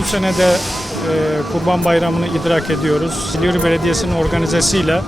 Bu sene de e, Kurban Bayramı'nı idrak ediyoruz. Silivri Belediyesi'nin organizesiyle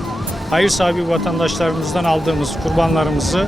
hayır sahibi vatandaşlarımızdan aldığımız kurbanlarımızı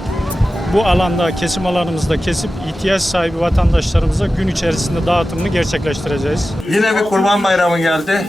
bu alanda, kesim alanımızda kesip ihtiyaç sahibi vatandaşlarımıza gün içerisinde dağıtımını gerçekleştireceğiz. Yine bir kurban bayramı geldi.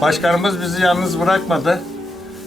Başkanımız bizi yalnız bırakmadı.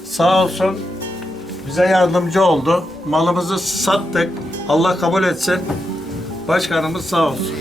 Sağ olsun bize yardımcı oldu. Malımızı sattık. Allah kabul etsin. Başkanımız sağ olsun.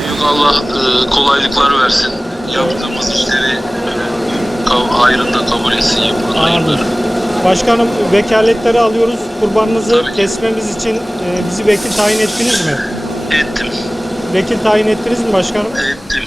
Büyük Allah e, kolaylıklar versin. Yaptığımız işleri e, hayrında kabul etsin yapılan. Başkanım vekaletleri alıyoruz. Kurbanınızı Tabii kesmemiz için e, bizi vekil tayin ettiniz mi? Ettim, Vekil tayin ettiniz mi başkanım? ettim.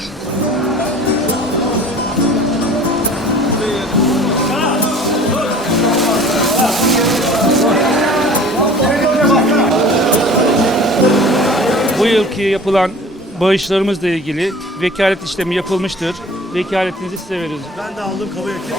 Yılki yapılan bağışlarımızla ilgili vekalet işlemi yapılmıştır. Vekaletinizi size veriyoruz. Ben de aldım kabul ettim.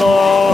Allahu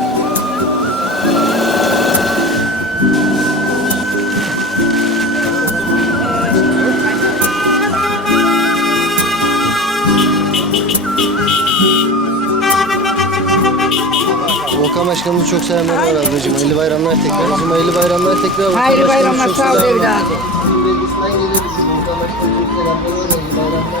Volkan Başkanımız çok selamlar var ablacığım. Hayırlı bayramlar tekrar. Bizim hayırlı bayramlar tekrar. Volkan Hayırlı Başkanımız bayramlar, çok sağ ol selamlar. evladım. Bizim belediyesinden geliyoruz. Volkan Başkanımız çok selamlar var. Hayırlı bayramlar.